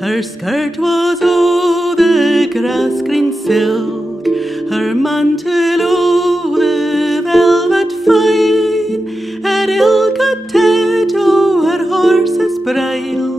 Her skirt was o' the grass green silk, her mantle o' the velvet fine, her ilka ted o' her horse's bridle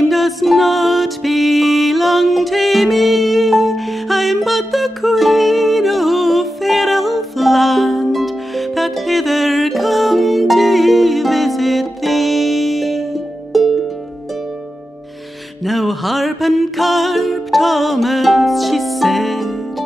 name does not belong to me. I'm but the queen of fair elf land that hither come to visit thee. Now harp and carp, Thomas, she said,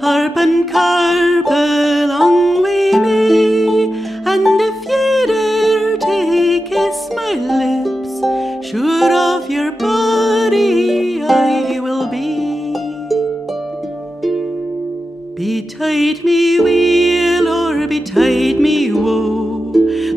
harp and carp along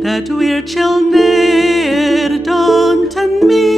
that weird shall ne'er daunt on me,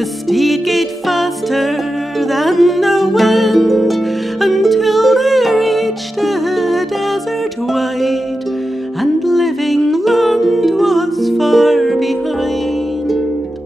the steed gate faster than the wind, until they reached a desert wide, and living land was far behind.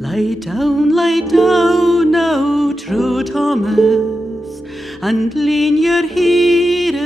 Lie down, lie down now, true Thomas, and lean your head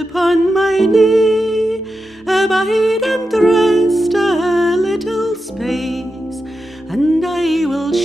upon my knee. Abide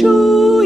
Oh,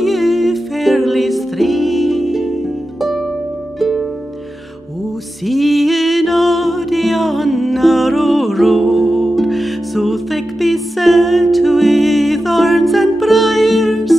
see ye not yon narrow road, so thick beset with thorns and briars?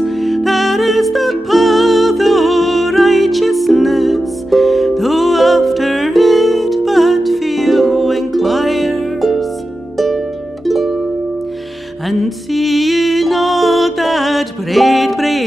That is the path of righteousness, though after it but few inquires. And see not that braid,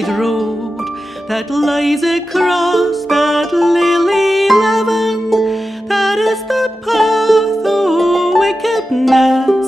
braid road that lies across that lily leven? That is the path o' wickedness,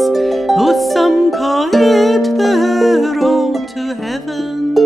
though some call it the road to heaven.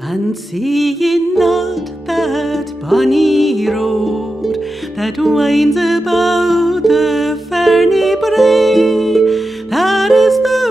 And see ye not that bonny road that winds about the ferny brae? That is the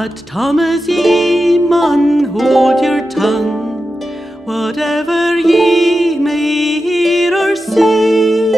But Thomas, ye mun hold your tongue, whatever ye may hear or say.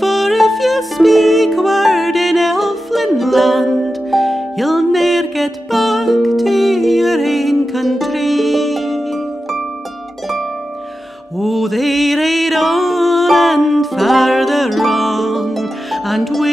For if you speak word in Elfland land, you'll ne'er get back to your ain country. Oh, they rade on and farther on, and waded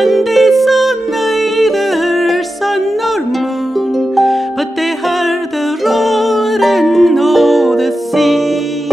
and they saw neither sun nor moon, but they heard the roaring of the sea.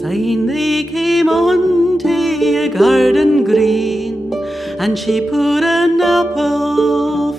Soon they came on to a garden green, and she put an apple.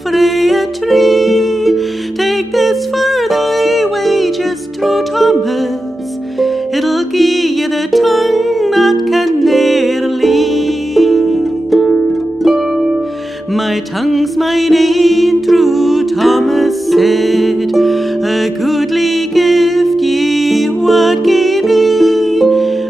Tongue's mine ain, true Thomas said, a goodly gift ye would give me.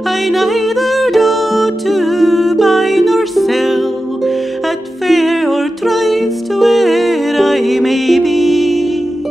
I neither do to buy nor sell at fair or tries to where I may be.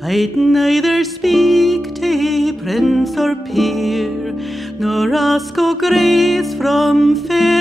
I'd neither speak to prince or peer, nor ask o grace from fair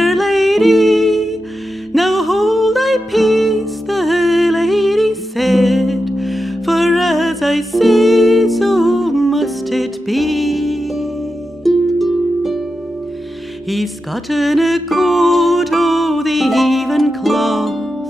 He's gotten a coat o' oh, the even cloth,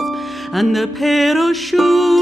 and a pair o' shoon